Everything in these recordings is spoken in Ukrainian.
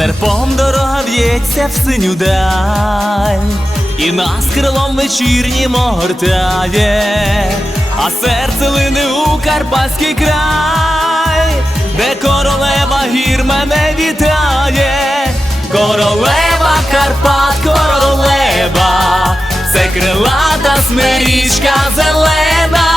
серпом дорога в'ється в синю даль, і нас крилом вечірнім огортає, а серце лине у карпатський край, де королева гір мене вітає, королева Карпат, королева, це крилата смирічка зелена,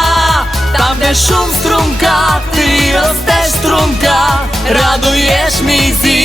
там, де шум струмка, ти ростеш струмка, радуєш мій зір,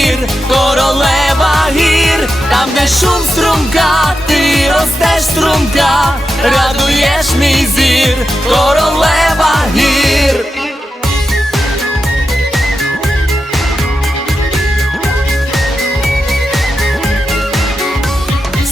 там, де шум струмка, ти ростеш струмка, радуєш мій зір, королева гір.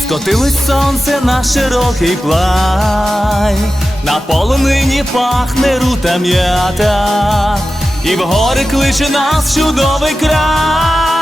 Скотилось сонце на широкий плай, на полонині пахне рута м'ята, і в гори кличе нас чудовий край,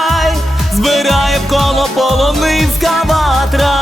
збирає коло полонинська ватра,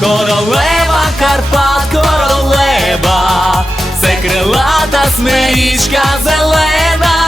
королева Карпат, королева, це крилата смирічка зелена.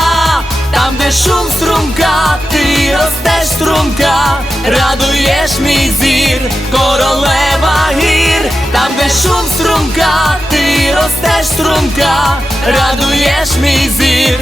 Там, де шум струмка, ти ростеш струмка, радуєш мій зір, королева гір, там, де шум струмка, ти ростеш струмка, радуєш мій зір,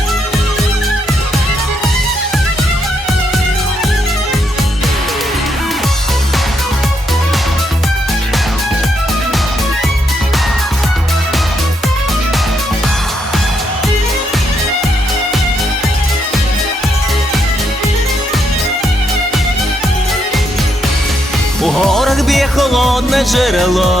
б'є холодне джерело,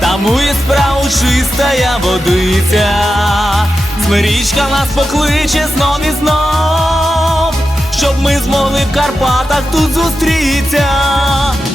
там ує справу чистая водиця, Смирічка нас покличе знов і знов, щоб ми змогли в Карпатах тут зустрітися.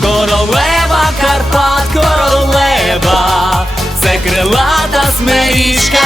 Королева Карпат, королева, це крилата смирічка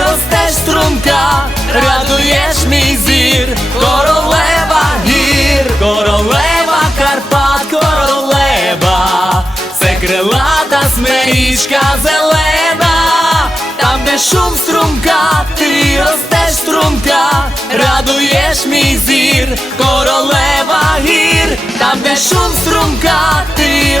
ростеш струмка, радуєш мій зір, королева гір, королева Карпат, королева, це крилата смирічка зелена. Там, де шум струмка, ти ростеш струмка, радуєш мій зір, королева гір, там, де шум струмка, ти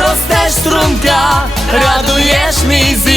ростеш струмка, радуєш мій зір,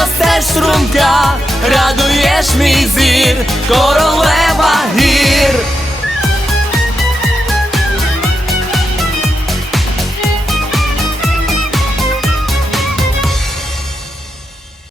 ростеш струмка, радуєш мій зір, королева гір.